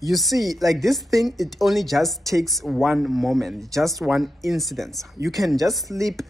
you see like this thing it only just takes one moment just one incident. You can just sleep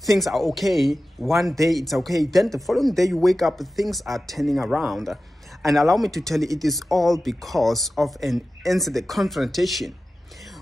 things are okay one day it's okay then the following day you wake up things are turning around. And allow me to tell you it is all because of an incident confrontation.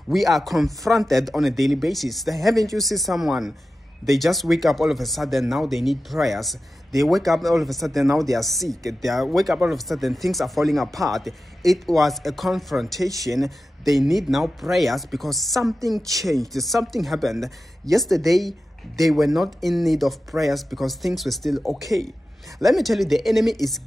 We are confronted on a daily basis. Haven't you seen someone they just wake up all of a sudden now they need prayers they wake up all of a sudden now they are sick. They wake up all of a sudden things are falling apart. It was a confrontation. They need now prayers because something changed. Something happened. Yesterday they were not in need of prayers because things were still okay. Let me tell you, the enemy is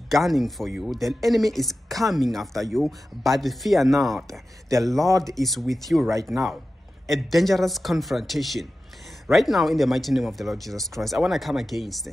gunning for you. The enemy is coming after you, but fear not. The Lord is with you right now. A dangerous confrontation. Right now, in the mighty name of the Lord Jesus Christ, I want to come against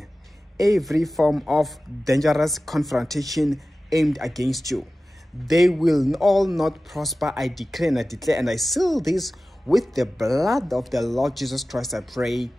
every form of dangerous confrontation aimed against you. They will all not prosper, I declare and I declare, and I seal this with the blood of the Lord Jesus Christ. I pray,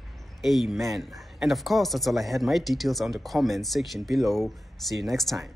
Amen. And of course, that's all I had. My details on the comment section below. See you next time.